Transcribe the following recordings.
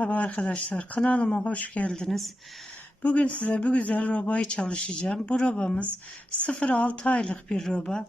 Merhaba arkadaşlar kanalıma hoş geldiniz. Bugün size bu güzel robayı çalışacağım. Bu robamız 0-6 aylık bir roba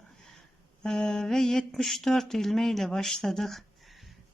Ee, ve 74 ilme ile başladık.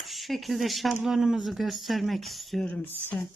Şu şekilde şablonumuzu göstermek istiyorum size.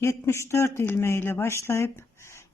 74 ilme ile başlayıp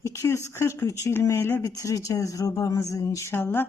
243 ilme ile bitireceğiz robamızı inşallah.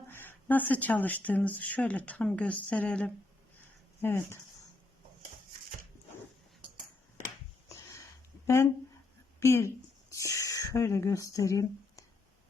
Nasıl çalıştığımızı şöyle tam gösterelim. Evet. Ben bir şöyle göstereyim.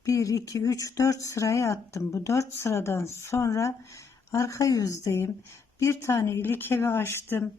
1 2 3 4 sırayı attım. Bu 4 sıradan sonra arka yüzdeyim. Bir tane ilik evi açtım.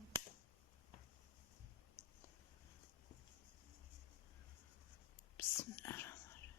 Bismillahirrahmanirrahim.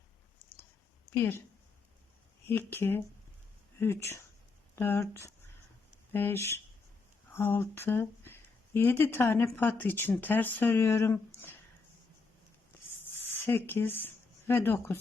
1 2 3 4 5 6 7 tane pat için ters örüyorum. 8 ve 9.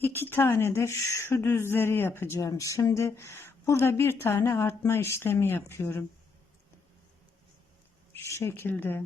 2 tane de şu düzleri yapacağım. Şimdi burada bir tane artma işlemi yapıyorum. Şu şekilde.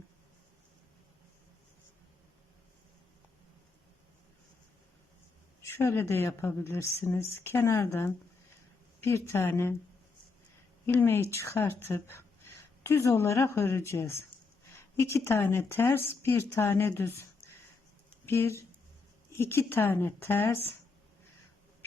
Şöyle de yapabilirsiniz. Kenardan bir tane ilmeği çıkartıp düz olarak öreceğiz. İki tane ters, bir tane düz. Bir, iki tane ters,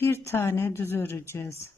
bir tane düz öreceğiz.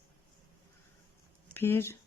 Bir,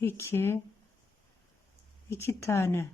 iki, iki tane.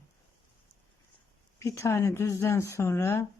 Bir tane düzden sonra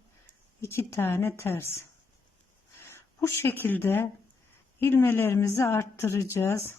iki tane ters. Bu şekilde ilmelerimizi arttıracağız.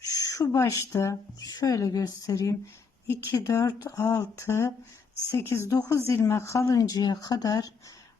Şu başta şöyle göstereyim. 2, 4, 6, 8, 9 ilmek kalıncaya kadar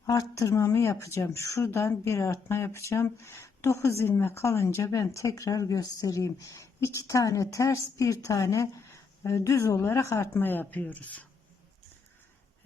arttırmamı yapacağım. Şuradan bir artma yapacağım. 9 ilmek kalınca ben tekrar göstereyim. 2 tane ters, bir tane e, düz olarak artma yapıyoruz.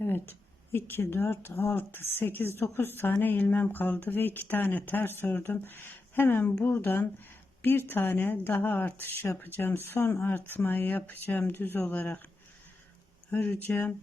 Evet. 2, 4, 6, 8, 9 tane ilmem kaldı ve 2 tane ters ördüm. Hemen buradan bir tane daha artış yapacağım. Son artmayı yapacağım düz olarak öreceğim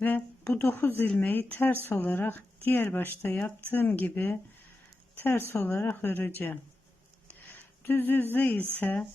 ve bu 9 ilmeği ters olarak diğer başta yaptığım gibi ters olarak öreceğim. Düz yüzde ise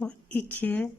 bu 2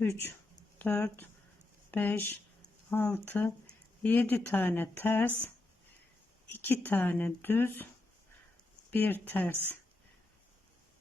3 4 5 6 7 tane ters 2 tane düz bir ters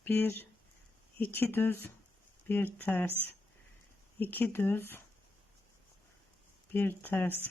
1 2 düz bir ters 2 düz bir ters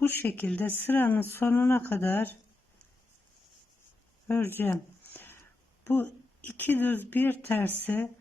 bu şekilde sıranın sonuna kadar öreceğim bu iki düz bir tersi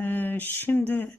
e, şimdi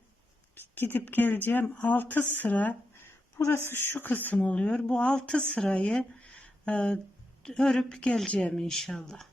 gidip geleceğim 6 sıra Burası şu kısım oluyor. Bu altı sırayı e, örüp geleceğim inşallah.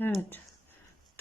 Evet.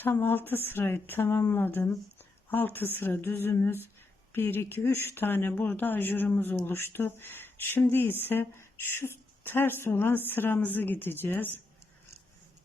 Tam altı sırayı tamamladım. Altı sıra düzümüz 1 2 3 tane burada ajurumuz oluştu. Şimdi ise şu ters olan sıramızı gideceğiz.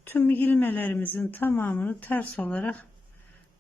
Tüm ilmelerimizin tamamını ters olarak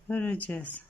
öreceğiz.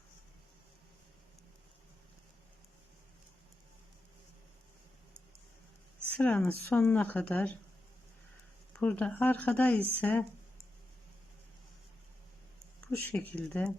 sıranın sonuna kadar burada arkada ise bu şekilde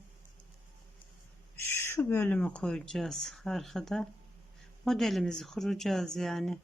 şu bölümü koyacağız arkada modelimizi kuracağız yani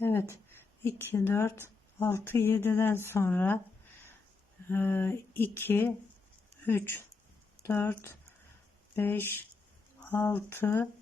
Evet 2 4 6 7'den sonra 2 3 4 5 6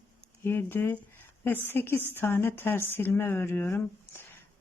7 ve 8 tane ters ilme örüyorum.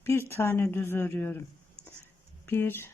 Bir tane düz örüyorum. 1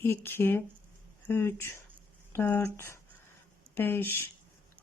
2 3 4 5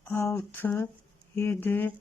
6 7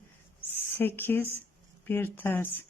8 bir ters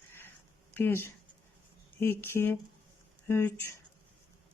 1 2 3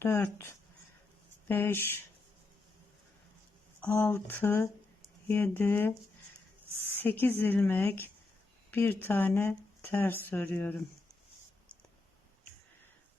4 5 6 7 8 ilmek bir tane ters örüyorum.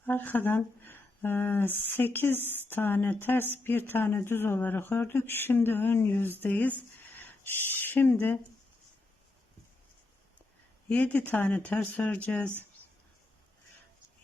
Arkadan 8 tane ters bir tane düz olarak ördük. Şimdi ön yüzdeyiz. Şimdi 7 tane ters öreceğiz.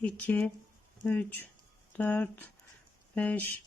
2 3 4 5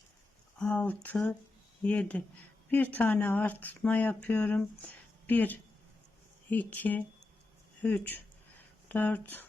6 7 bir tane artma yapıyorum. 1 2 3 4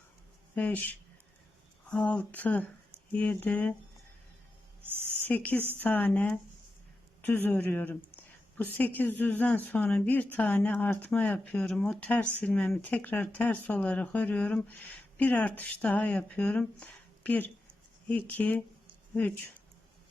5 6 7 8 tane düz örüyorum. Bu 8 düzden sonra bir tane artma yapıyorum. O ters ilmeğimi tekrar ters olarak örüyorum. Bir artış daha yapıyorum. 1 2 3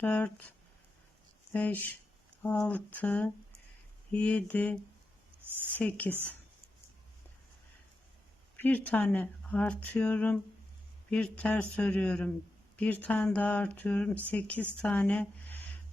4 5 6 7 8 bir tane artıyorum bir ters örüyorum bir tane daha artıyorum 8 tane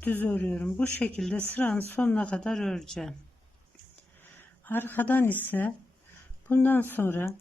düz örüyorum. Bu şekilde sıranın sonuna kadar öreceğim. Arkadan ise bundan sonra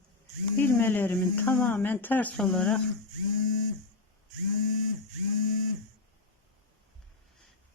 ilmelerimin tamamen ters olarak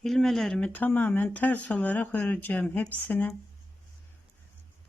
ilmelerimi tamamen ters olarak öreceğim hepsini.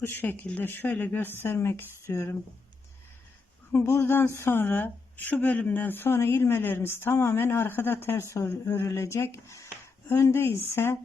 Bu şekilde şöyle göstermek istiyorum. Buradan sonra şu bölümden sonra ilmelerimiz tamamen arkada ters örülecek. Önde ise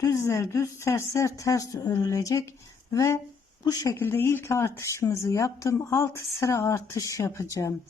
düzler düz tersler ters örülecek ve bu şekilde ilk artışımızı yaptım. 6 sıra artış yapacağım.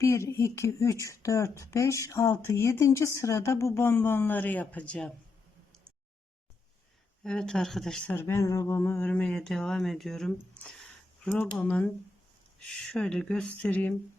1 2 3 4 5 6 7. sırada bu bonbonları yapacağım. Evet arkadaşlar ben robomu örmeye devam ediyorum. Robomun şöyle göstereyim.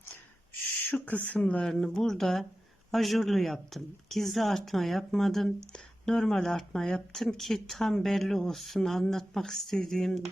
Şu kısımlarını burada ajurlu yaptım. Gizli artma yapmadım. Normal artma yaptım ki tam belli olsun anlatmak istediğim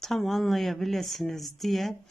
tam anlayabilirsiniz diye.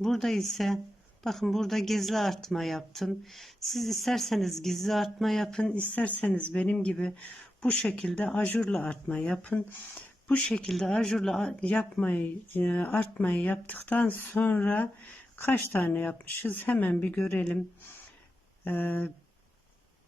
Burada ise bakın burada gizli artma yaptım. Siz isterseniz gizli artma yapın isterseniz benim gibi bu şekilde ajurlu artma yapın bu şekilde ajurla yapmayı e, artmayı yaptıktan sonra kaç tane yapmışız? Hemen bir görelim.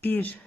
1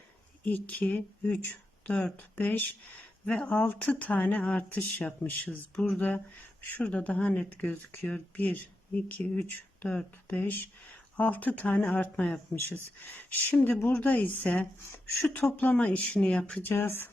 2 3 4 5 ve 6 tane artış yapmışız. Burada şurada daha net gözüküyor. 1 2 3 4 5 6 tane artma yapmışız. Şimdi burada ise şu toplama işini yapacağız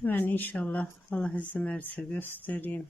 Hemen inşallah Allah izin verirse göstereyim.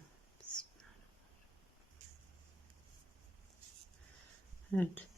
Evet.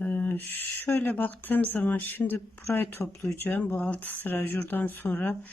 Ee, şöyle baktığım zaman şimdi burayı toplayacağım. Bu 6 sıra jurdan sonra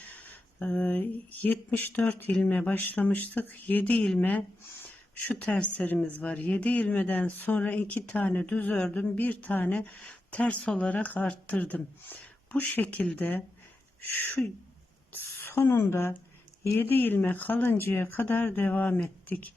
e, 74 ilme başlamıştık. 7 ilme şu terslerimiz var. 7 ilmeden sonra 2 tane düz ördüm. Bir tane ters olarak arttırdım. Bu şekilde şu sonunda 7 ilmek kalıncaya kadar devam ettik.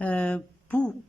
Ee, bu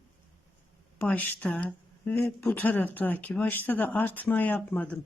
başta ve bu taraftaki başta da artma yapmadım.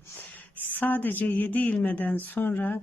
Sadece 7 ilmeden sonra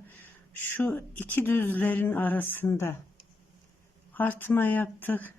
şu iki düzlerin arasında artma yaptık.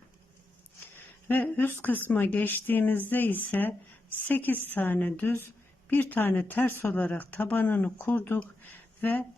Ve üst kısma geçtiğimizde ise 8 tane düz bir tane ters olarak tabanını kurduk ve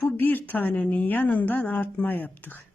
bu bir tanenin yanından artma yaptık.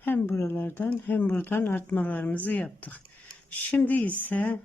Hem buralardan hem buradan artmalarımızı yaptık. Şimdi ise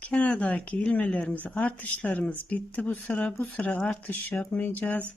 kenardaki ilmelerimiz artışlarımız bitti bu sıra bu sıra artış yapmayacağız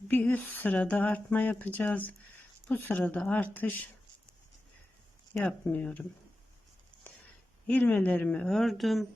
bir üst sırada artma yapacağız bu sırada artış yapmıyorum. ilmelerimi ördüm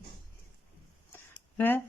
ve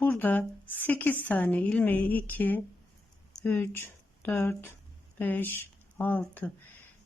burada 8 tane ilmeği 2 3 4 5 6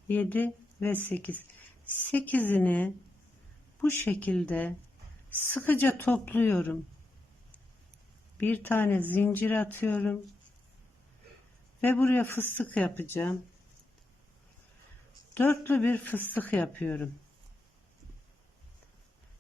7 ve 8 8'ini bu şekilde sıkıca topluyorum. Bir tane zincir atıyorum ve buraya fıstık yapacağım dörtlü bir fıstık yapıyorum.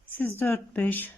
Siz 4-5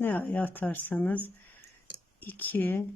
ne yatarsanız 2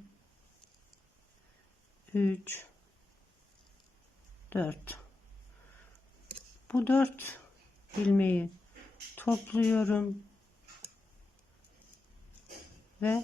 3 4 bu 4 ilmeği topluyorum ve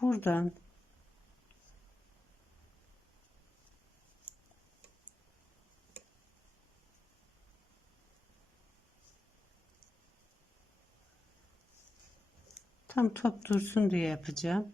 buradan tam top dursun diye yapacağım.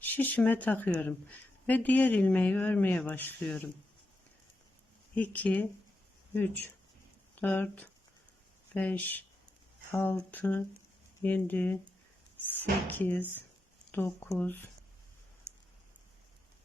Şişime takıyorum ve diğer ilmeği örmeye başlıyorum. 2 3 4 5 6 7 8 9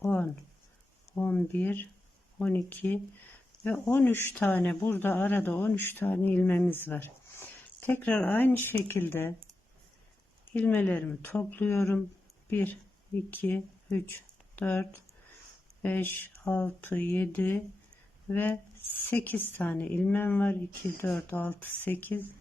10 11 12 ve 13 tane burada arada 13 tane ilmemiz var. Tekrar aynı şekilde ilmelerimi topluyorum. 1 2 3 4 5 6 7 ve 8 tane ilmem var. 2 4 6 8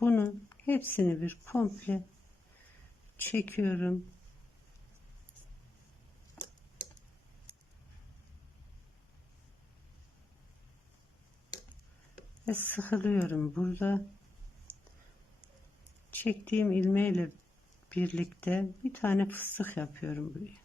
bunun hepsini bir komple çekiyorum. Ve sıkılıyorum burada çektiğim ilmeğiyle birlikte bir tane fıstık yapıyorum buraya.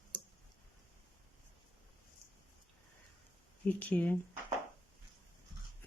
2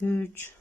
3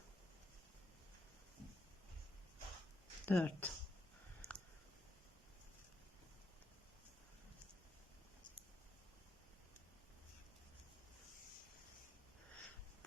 4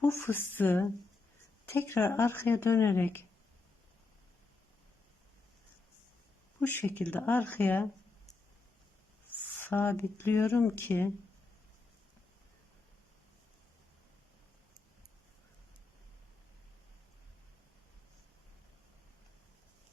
Bu fıstığı tekrar arkaya dönerek bu şekilde arkaya sabitliyorum ki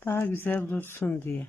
daha güzel dursun diye.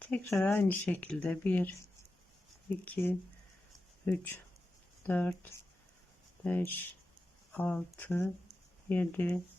Tekrar aynı şekilde 1 2 3 4 5 6 7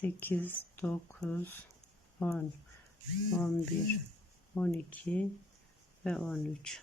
8 9 10 11 12 ve 13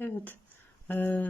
Evet. Ee,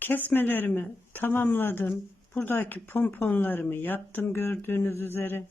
kesmelerimi tamamladım. Buradaki pomponlarımı yaptım gördüğünüz üzere.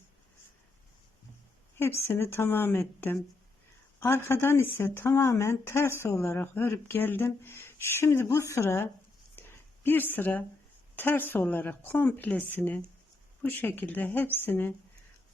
Hepsini tamam ettim. Arkadan ise tamamen ters olarak örüp geldim. Şimdi bu sıra bir sıra ters olarak komplesini bu şekilde hepsini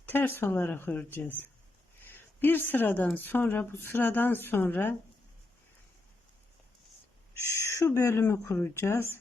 ters olarak öreceğiz. Bir sıradan sonra bu sıradan sonra şu bölümü kuracağız.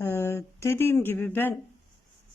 Ee, dediğim gibi ben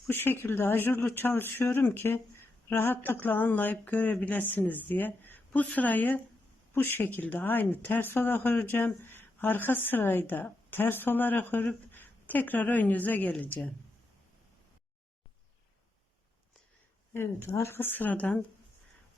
bu şekilde ajurlu çalışıyorum ki rahatlıkla anlayıp görebilirsiniz diye. Bu sırayı bu şekilde aynı ters olarak öreceğim. Arka sırayı da ters olarak örüp tekrar ön yüze geleceğim. Evet arka sıradan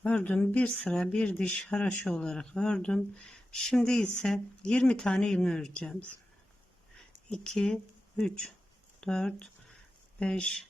ördüm. Bir sıra bir diş haraşo olarak ördüm. Şimdi ise 20 tane ilmek öreceğim. 2 3 4 5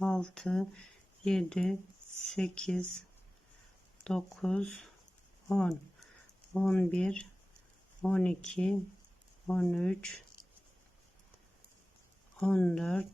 6 7 8 9 10 11 12 13 14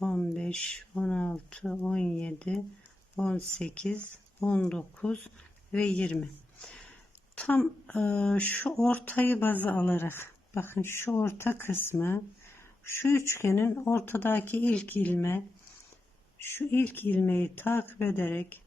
15 16 17 18 19 ve 20 tam e, şu ortayı baz alarak bakın şu orta kısmı şu üçgenin ortadaki ilk ilme şu ilk ilmeği takip ederek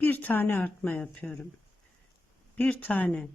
bir tane artma yapıyorum. Bir tane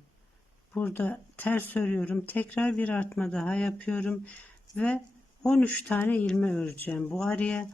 burada ters örüyorum tekrar bir artma daha yapıyorum ve 13 tane ilme öreceğim bu araya.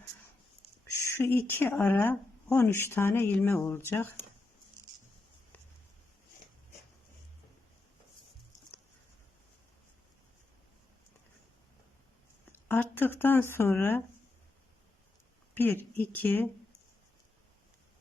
Şu iki ara 13 tane ilme olacak. Arttıktan sonra 1 2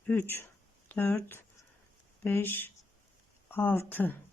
3 4 5 6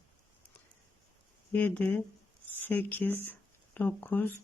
7 8 9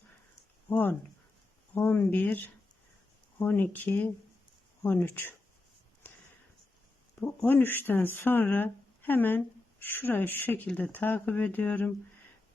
10 11 12 13 bu 13'ten sonra hemen şurayı şu şekilde takip ediyorum.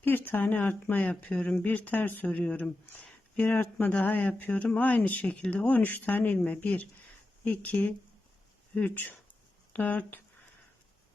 Bir tane artma yapıyorum. Bir ters örüyorum. Bir artma daha yapıyorum. Aynı şekilde 13 tane ilme. 1 2 3 4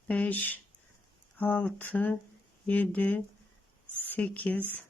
5 6 7 8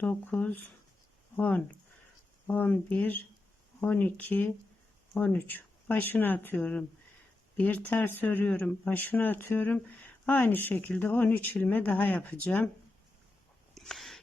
9 10 11 12 13 başına atıyorum. Bir ters örüyorum. Başına atıyorum. Aynı şekilde 13 ilme daha yapacağım.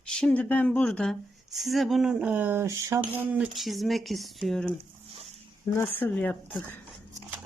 Şimdi ben burada size bunun e, şablonunu çizmek istiyorum. Nasıl yaptık?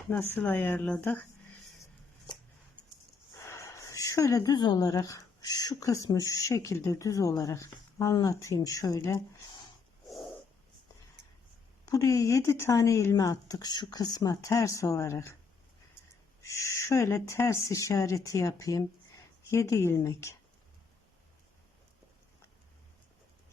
Nasıl ayarladık şöyle düz olarak şu kısmı şu şekilde düz olarak anlatayım şöyle. Buraya 7 tane ilme attık şu kısma ters olarak. Şöyle ters işareti yapayım. 7 ilmek.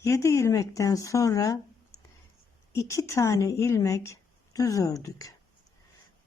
7 ilmekten sonra 2 tane ilmek düz ördük.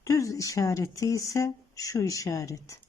Düz işareti ise şu işaret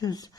düz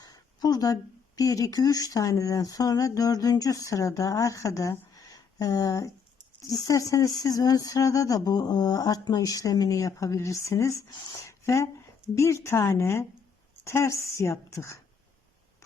burada 1 2 3 taneden sonra dördüncü sırada arkada e, isterseniz siz ön sırada da bu e, artma işlemini yapabilirsiniz. Ve bir tane ters yaptık.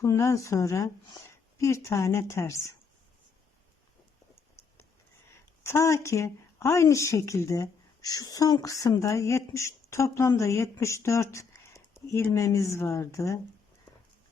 Bundan sonra bir tane ters. Ta ki aynı şekilde şu son kısımda 70 toplamda 74 ilmemiz vardı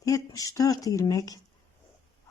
74 ilmek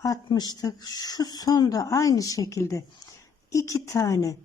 atmıştık. Şu sonda aynı şekilde iki tane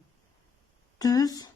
düz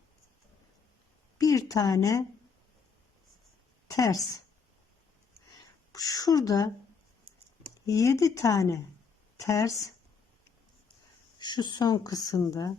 bir tane ters. Şurada 7 tane ters şu son kısımda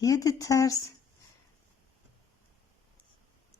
7 ters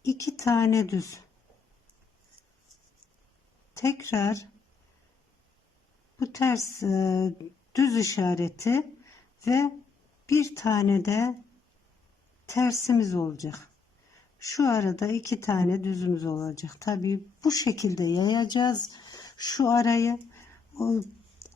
2 tane düz tekrar bu ters e, düz işareti ve bir tane de tersimiz olacak. Şu arada iki tane düzümüz olacak. Tabi bu şekilde yayacağız. Şu arayı o,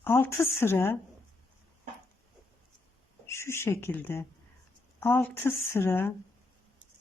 altı sıra şu şekilde altı sıra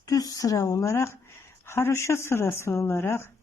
düz sıra olarak haroşa sırası olarak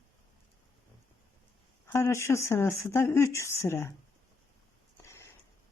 haroşa sırası da 3 sıra.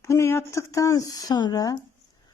Bunu yaptıktan sonra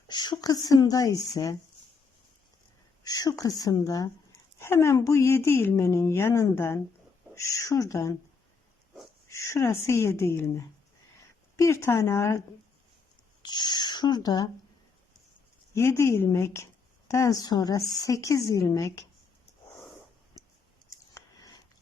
şu kısımda ise şu kısımda hemen bu 7 ilmenin yanından şuradan şurası 7 ilme. Bir tane şurada 7 ilmekten sonra 8 ilmek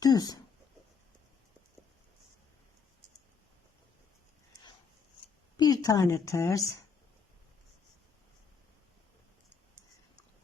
düz bir tane ters.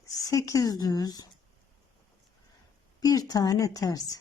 8 düz. Bir tane ters.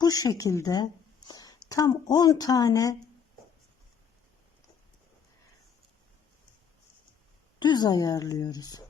Bu şekilde tam 10 tane düz ayarlıyoruz.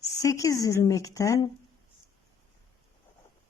8 ilmekten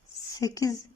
8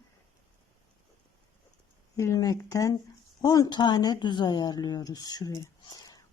ilmekten 10 tane düz ayarlıyoruz şuraya.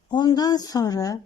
Ondan sonra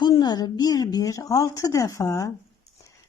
bunları bir bir 6 defa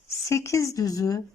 8 düzü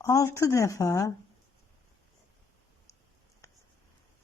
6 defa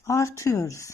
artıyoruz.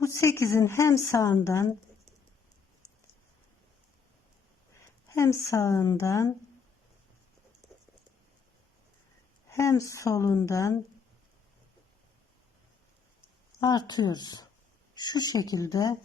Bu 8'in hem sağından hem sağından hem solundan artıyoruz. Şu şekilde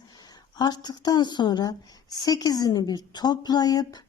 arttıktan sonra 8'ini bir toplayıp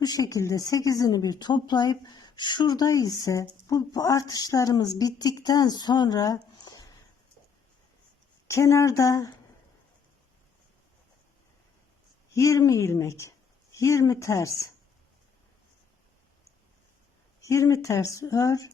bu şekilde 8'ini bir toplayıp şurada ise bu, bu artışlarımız bittikten sonra kenarda 20 ilmek 20 ters. 20 ters ör.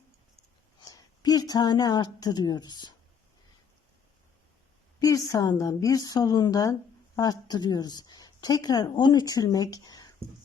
Bir tane arttırıyoruz. Bir sağından bir solundan arttırıyoruz. Tekrar 13 ilmek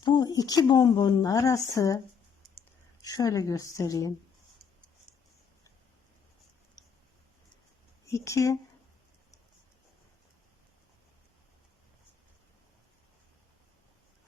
bu iki bombonun arası şöyle göstereyim. 2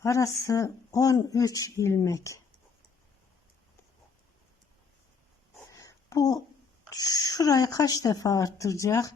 arası 13 ilmek. Bu şurayı kaç defa arttıracak?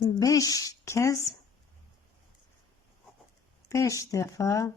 5 kez 5 defa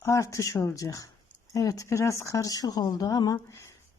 artış olacak. Evet biraz karışık oldu ama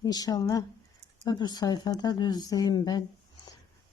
inşallah öbür sayfada düzleyeyim ben.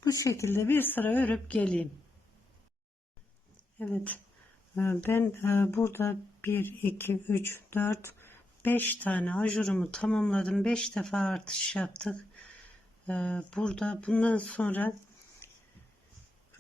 Bu şekilde bir sıra örüp geleyim. Evet ben e, burada 1 2 3 4 5 tane ajurumu tamamladım. 5 defa artış yaptık. E, burada bundan sonra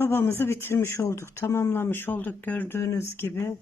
robamızı bitirmiş olduk tamamlamış olduk gördüğünüz gibi.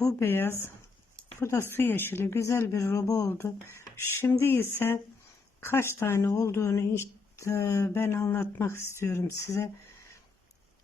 Bu beyaz bu da su yeşili güzel bir roba oldu. Şimdi ise kaç tane olduğunu işte ben anlatmak istiyorum size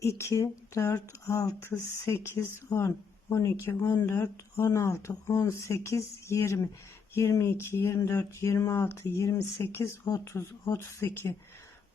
2 4 6 8 10 12 14 16 18 20 22 24 26 28 30 32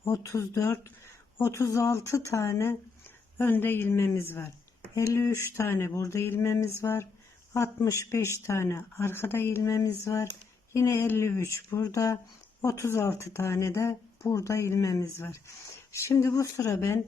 34 36 tane önde ilmemiz var. 53 tane burada ilmemiz var. 65 tane arkada ilmemiz var. Yine 53 burada. 36 tane de burada ilmemiz var. Şimdi bu sıra ben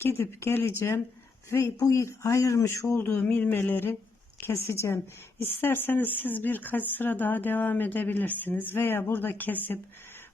gidip geleceğim ve bu ayırmış olduğum ilmeleri keseceğim. İsterseniz siz birkaç sıra daha devam edebilirsiniz veya burada kesip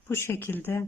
bu şekilde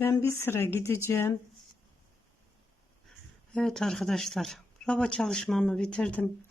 ben bir sıra gideceğim. Evet arkadaşlar, roba çalışmamı bitirdim.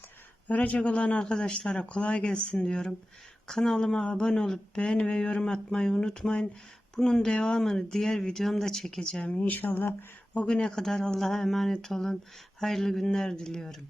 Örecek olan arkadaşlara kolay gelsin diyorum. Kanalıma abone olup beğeni ve yorum atmayı unutmayın. Bunun devamını diğer videomda çekeceğim. İnşallah o güne kadar Allah'a emanet olun. Hayırlı günler diliyorum.